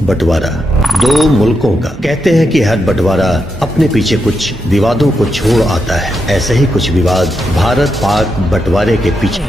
बंटवारा। दो मुल्कों का। कहते हैं कि हर बंटवारा अपने पीछे कुछ विवादों को छोड़ आता है। ऐसे ही कुछ विवाद भारत पाक बंटवारे के पीछे।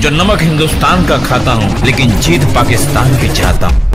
जो नमक हिंदुस्तान का खाता हूँ, लेकिन जीत पाकिस्तान की चाहता हूँ।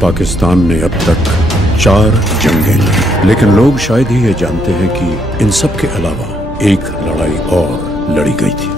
पाकिस्तान ने अब तक चार जंगें लड़ी लेकिन लोग शायद ही ये जानते हैं कि इन सब के अलावा एक लड़ाई और लड़ी गई थी।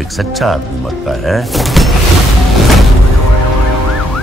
एक सच्चा आदमी मरता है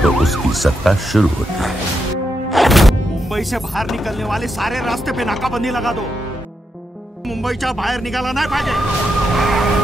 तो उसकी सत्ता शुरू होती है। मुंबई से बाहर निकलने वाले सारे रास्ते पे नाकाबंदी लगा दो। मुंबईच्या बाहर निकाला नहीं पाजे